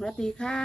สวัสดีค่ะ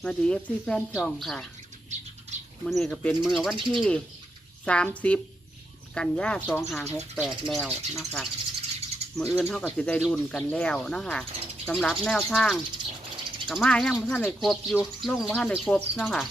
สวัสดีเอฟซีแฟนช่องค่ะมื่อนี้ก็เป็นมือวันที่สามสิบกันยาสองหางหกแปดแล้วนะคะมืออื่นเท่ากับสิได้รุ่นกันแล้วนะคะสำหรับแนวทางกับมายังมาท่านในครบอยู่ลงมาท่านในครบเนาะคะ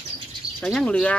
ก็ยังเหลือ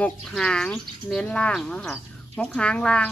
หกหางเน้นล่างนะคะหกหางล่าง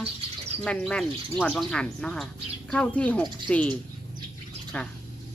แม่นแม่นงวดวังหันนะคะเข้าที่หกสี่ค่ะ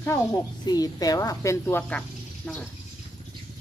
เข้าหกสี่แต่ว่าเป็นตัวกลับนะคะ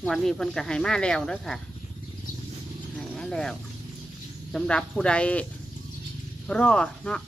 งวดนี้เพิ่นก็ให้มาแล้วเด้อค่ะให้มาแล้วสำหรับผู้ใดรอเนาะ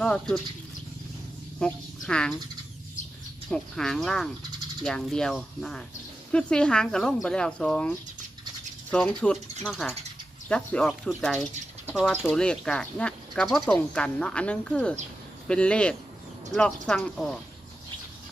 รอชุดหกหางหกหางล่างอย่างเดียวนะคะชุดสี่หางก็ล่งไปแล้วสองสองชุดเนาะค่ะจักสิออกชุดใดเพราะว่าตัวเลขกะเนี่ยก็เพราะตรงกันเนาะอันนึงคือเป็นเลขลอกสั่งออก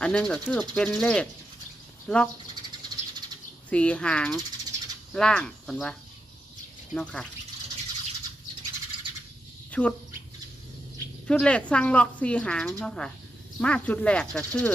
อันหนึงก็คือเป็นเลขล็อกสี่หางล่างคนว่าเนาะค่ะ ชุด ชุดเลขสั่งล็อกสี่หางเนาะค่ะ มาชุดแรกก็คือ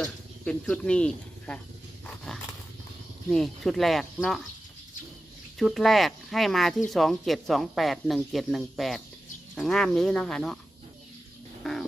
เป็นชุดนี้ค่ะค่ะนี่ชุดแรกเนาะชุดแรกให้มาที่สองเจ็ดสองแปดหนึ่งเจ็ดหนึ่งแปดงามนี้เนาะค่ะเนาะอ้าว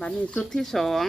บัดนี้ชุดที่สอง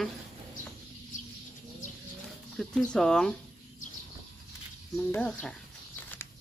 ชุดที่สองมึงเด้อค่ะ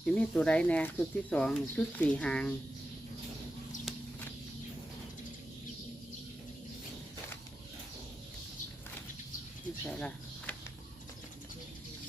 ทีนี้ตัวใดแน่ชุดที่สองชุดสี่หาง นี่ใช่ละ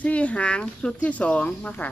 สี่หางชุดที่สองนาะค่ะ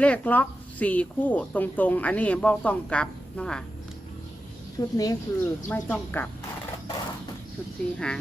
เลขล็อกสี่คู่ตรงๆ อันนี้บ่ต้องกลับนะคะชุดนี้คือไม่ต้องกลับ ชุดสี่หาง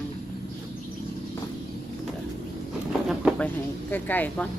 ยับเข้าไปให้ใกล้ๆก่อน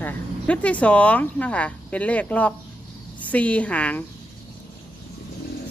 ค่ะชุดที่สองนะคะเป็นเลขล็อกสี่หาง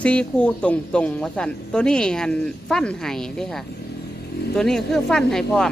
สี่คู่ตรงๆว่าสันตัวนี้หันฟันไห้เด้ค่ะ ตัวนี้คือฟันไห้พร้อม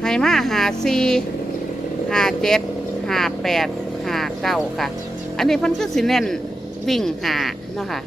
ไห้มาหาสี่หาเจ็ดหาแปดหาเก้าค่ะ อันนี้เพันคือสิเน้นวิ่งหาเนาะค่ะ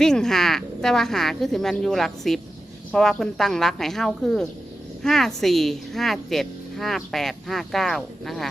วิ่งหาแต่ว่าหาคือสิแมันอยู่หลักสิบเพราะว่าเพิ่นตั้งหลักให้เฮาคือ ห้าสี่ห้าเจ็ดห้าแปดห้าเก้านะคะ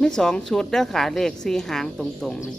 มีสองชุดเด้อค่ะเลขสี่หางตรงๆนี่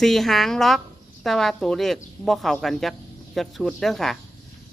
สี่หางล็อก แต่ว่าตัวเลขบ่เข้ากันจักจักชุดเด้อค่ะ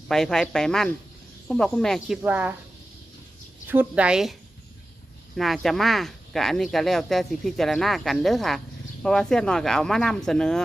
ไปไผไปมั่นคุณบอกคุณแม่คิดว่า ชุดใดน่าจะมากับอันนี้ก็แล้วแต่สิพิจารณากันเด้อค่ะ เพราะว่าเสี้ยนน้อยก็เอามานำเสนอ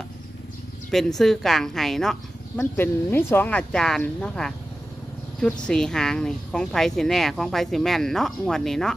เป็นซื้อกลางไห้เนาะมันเป็นมีสองอาจารย์เนาะค่ะ ชุดสีหางนี่ ของไผ่สีแน่ ของไผ่สีแม่นเนาะงวดนี้เนาะ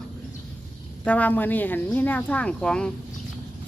แต่ว่าเมื่อนี้เห็นมีแนวทางของ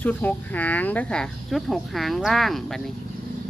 ชุดหกหางด้อค่ะ ชุดหกหางล่างแบัดนี้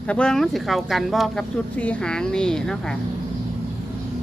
ถ้าเบิ่งมันสิเข้ากันบ่กับชุดสีหางนี่เนาะค่ะ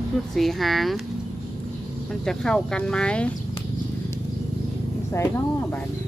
ชุดสีหาง มันจะเข้ากันไหมใส่นอบาดนี้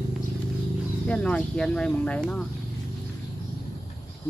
เขียนหน่อยเขียนไว้มองใดนอ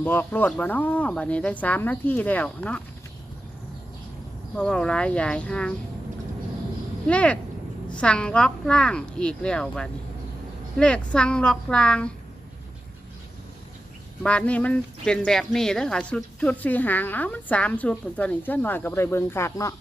บอกโลดบ่นอบาดนี้ได้สามนาทีแล้วเนาะ เพราะว่าหลายใหญ่ห้าง เลขสั่งล็อกล่างอีกแล้วบาดนี้ เลขสั่งล็อกล่าง บาทนี้มันเป็นแบบนี้เด้อค่ะ ชุดชุดสีหางอ้าวมันสามชุดผมตัวนี้เช่นหน่อยกับไรเบิงคักเนาะ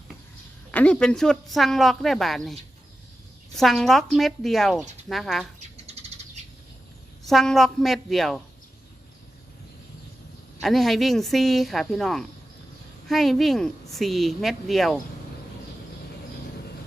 อันนี้เป็นชุดสั่งล็อกได้บาทนี่สั่งล็อกเม็ดเดียวนะคะสั่งล็อกเม็ดเดียว อันนี้ให้วิ่งสี่ค่ะพี่น้อง ให้วิ่งสี่เม็ดเดียว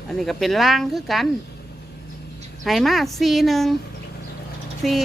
อันนี้ก็เป็นล่างคือกันให้มาสี่หนึ่งสี่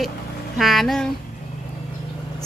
หาหนึ่ง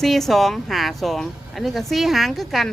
สี่สองหาสองอันนี้ก็สี่หางคือกัน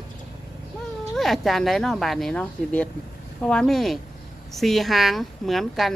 เอ้ยอาจารย์ไดเนาะบาทนี้เนาะสิเด็ด เพราะว่ามีสี่หางเหมือนกัน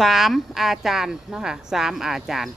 สามอาจารย์เนาะค่ะสามอาจารย์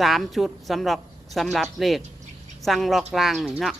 สามชุดสำหรับสำหรับเลขสั่งลอกล่างนี่เนาะ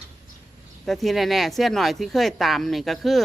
แต่ที่แน่ๆเสี้ยนหน่อยที่เคยตามนี่ก็คือ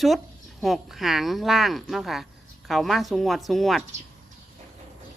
ชุดหกหางล่างเนาะค่ะ เขามาสุงวดสุงวด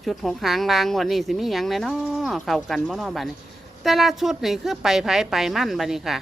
ชุดหกหางล่างวดนี้สิมีอย่างแน่นาะเข้ากันบ่นาะบัดนี้ แต่ละชุดนี่คือไปไผไปมั่นบัดนี้ค่ะ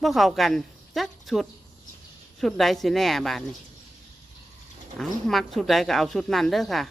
บ่เข้ากันจักชุดชุดใดสิแน่บาดนี้เอามักชุดใดก็เอาชุดนั้นเด้อค่ะ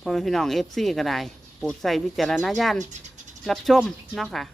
พ่อแม่พี่น้องเอฟซีก็ได้ โปรดใส่วิจารณญาณรับชมเนาะค่ะ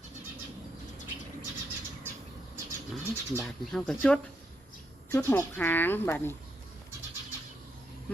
บาทนี้เท่ากับชุด ชุดหกหางบัดนี้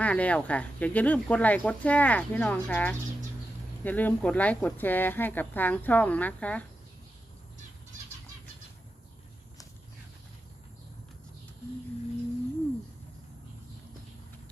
มาแล้วค่ะอย่าอย่าลืมกดไลค์กดแชร์พี่น้องค่ะ อย่าลืมกดไลค์กดแชร์ให้กับทางช่องนะคะ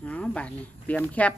เอาบาทนี่เตรียมแคป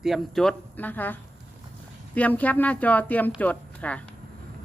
เตรียมจดนะคะ เตรียมแคปหน้าจอเตรียมจดค่ะ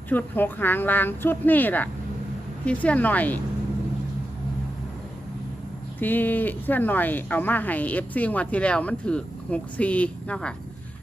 ชุดหกหางลางชุดนี่ล่ะ ที่เสี้ยนหน่อย ที่เสี้ยนหน่อยเอามาให้เอฟซีงวันที่แล้วมันถือหกซีเนาะค่ะ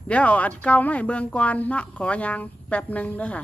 เดี๋ยวเอาอันเก่ามาให้เบิ่งก่อนเนาะขอยางแป๊บหนึ่งเด้อค่ะ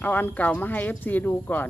เอาอันเก่ามาให้เอฟซีดูก่อน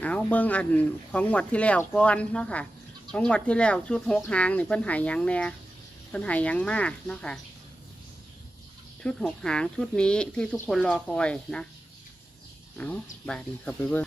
เอาเบิ่งอันของงวดที่แล้วก่อนเนาะค่ะ ของงวดที่แล้วชุดหกหางนี่เพิ่นหายยังแน่เพิ่นหายยังมากเนาะค่ะ ชุดหกหางชุดนี้ที่ทุกคนรอคอยนะ เอาบาทนี่เข้าไปเบิ่ง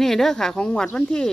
นี่เด้อค่ะ ของงวดวันที่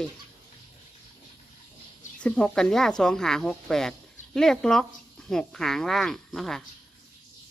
สิบหกกันยาสองหาหกแปดเลขล็อกหกหางล่างนะคะ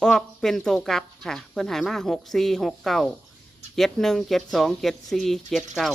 ออกเป็นโตกลับค่ะ เพิ่อนหายมาหกสี่หกเก้าเจ็ดหนึ่งเจ็ดสองเจ็ดสี่เจ็ดเก้า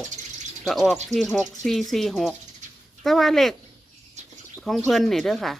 ก็ออกที่หกสี่สี่หกแต่ว่าเลขของเพิ่อนนี่เด้อค่ะ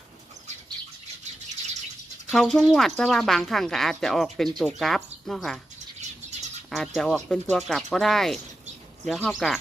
เขาทุกงวดแต่ว่าบางครั้งก็อาจจะออกเป็นตัวกลับเนาะค่ะ อาจจะออกเป็นตัวกลับก็ได้ เดี๋ยวเขากะ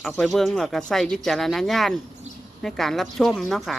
เอาไปเบิ้งแล้วก็ใส่วิจารณญาณในการรับชมเนาะค่ะ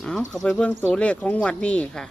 เอาเขาไปเบิ้งตัวเลขของงวดนี้ค่ะ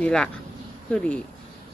นี่ละคือดี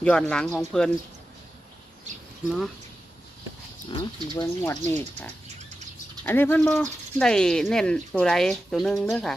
ย้อนหลังของเพลินเนาะเอาเบิ้งงวดนี้ค่ะ อันนี้เพิ่อนบ่ได้เน้นตัวใดตัวหนึ่งเด้อค่ะ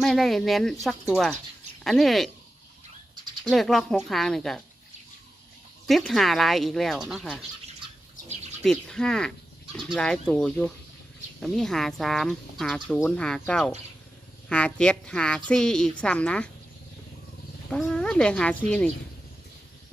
ไม่ได้เน้นสักตัว อันนี้เลขล็อกหกหางนี่ก็ ติดหาลายอีกแล้วเนาะค่ะ ติดห้าลายตัวอยู่แล้วมีหาสามหาศูนย์หาเก้าหาเจ็ดหาสี่อีกซ้ำนะป้าเลยหาสี่นี่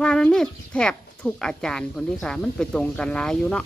ว่ามันไม่แทบทุกอาจารย์คนที่ค่ะ มันไปตรงกันลายอยู่เนาะ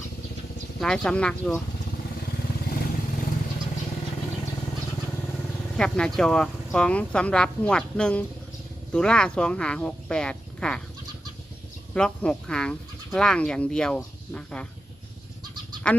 ลายสำนักอยู่แคปหน้าจอของสำหรับงวดหนึ่งตุลาสองหาหกแปดค่ะ ล็อกหกหางล่างอย่างเดียวนะคะ อัน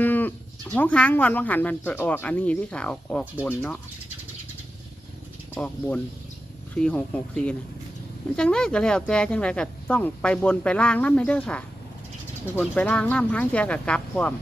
หกหางวันวังหันมันไปออกอันนี้ที่ค่ะ ออกออกบนเนาะออกบนสี่หกหกสี่นะมันจังได้ก็แล้วแต่จังไรก็ต้องไปบนไปล่างน้ำไม่เด้อค่ะไปบนไปล่างน้ำหางเสียกับกลับพร้อม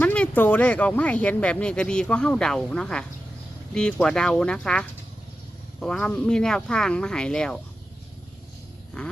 มันไม่โตเลขออกมาเห็นแบบนี้ก็ดีก็เฮ้าเดาเนาะค่ะ ดีกว่าเดานะคะ เพราะว่ามีแนวทางมาหายแล้วอะ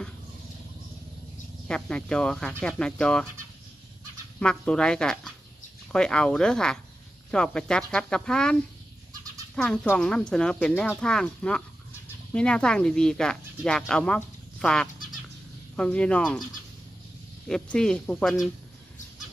ปหน้าจอค่ะ แคปหน้าจอ มักตัวไรก็ค่อยเอาเด้อค่ะ ชอบกระจัดคัดกระพาน ทางช่องนำเสนอเป็นแนวทางเนาะมีแนวทางดีๆก็อยากเอามาฝากพ่อพี่น้องเอฟซีผู้คน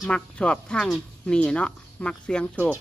มักชอบทางนี่เนาะมักเสียงโชค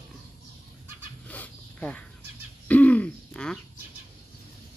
ค่ะอะ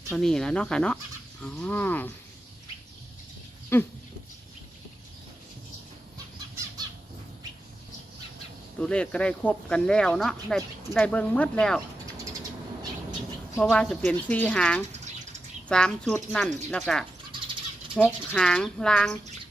ตัวนี้แล้วเนาะค่ะเนาะอ๋ออืม ตัวเลขก็ได้ครบกันแล้วเนาะได้ได้เบิ้งหมดแล้ว เพราะว่าจะเปลี่ยนสี่หางสามชุดนั่นแล้วก็หกหางลาง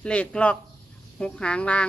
เลขล็อกหกหางลาง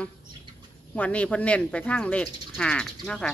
วันนี้พ่นเน้นไปทางเลขห้าเนาะค่ะ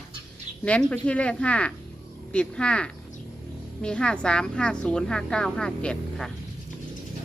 เน้นไปที่เลขห้าติดห้ามีห้าสามห้าศูนย์ห้าเก้าห้าเจ็ดค่ะ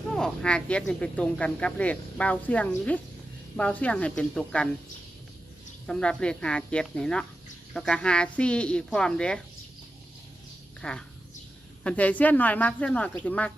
โอ้ห้าเจ็ดนี่ไปตรงกันกับเลขเบาเสียงอยู่ดิเบาเสียงให้เป็นตัวกัน สำหรับเลขหาเจ็ดนี่เนาะแล้วก็หาซี่อีกพร้อมเด้ค่ะคันใจเส้นหน่อยมากเส้นหน่อยก็จะมาก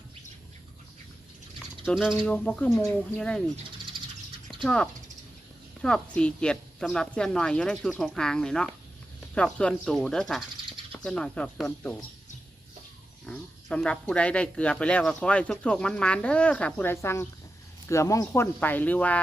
ตัวหนึ่งอยู่บ่คือมูอยู่ได้นี่ชอบชอบสี่เจ็ดสำหรับเส้นหน่อยอยู่ได้ชุดหกหางนี่เนาะชอบส่วนตูเด้อค่ะเส้นหน่อยชอบส่วนตูสำหรับผู้ใดได้เกลือไปแล้วก็ขอให้โชคๆมันๆเด้อค่ะ ผู้ใดสั่งเกลือม่องค้นไปหรือว่า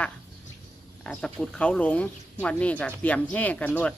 อ่าตะกรุดเขาหลงงวันนี้ก็เตรียมแห่กันรวด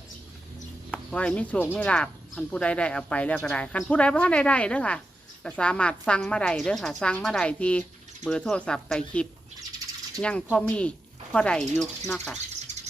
ขอให้มีโชคมีลาบคันผู้ใดได้เอาไปแล้วก็ได้คันผู้ใดพระใดได้เด้อค่ะก็สามารถสั่งมาได้เด้อค่ะสั่งมาได้ที่เบอร์โทรศัพท์ใต้คลิปยังพ่อมีพ่อใดอยู่เนาะค่ะ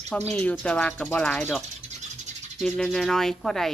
พ่อมีอยู่แต่ว่ากับบหลายดอกนิดๆน้อยๆพ่อใด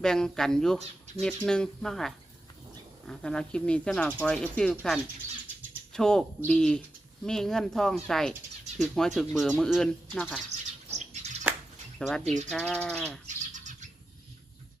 แบ่งกันอยู่นิดนึงเนาะค่ะอ่าสำหรับคลิปนี้เจ้าหน่อยคอยเอฟซีทุกท่านโชคดี มีเงินทองใส่ ถือหวยถือเบอร์มืออื่นเนาะค่ะ สวัสดีค่ะ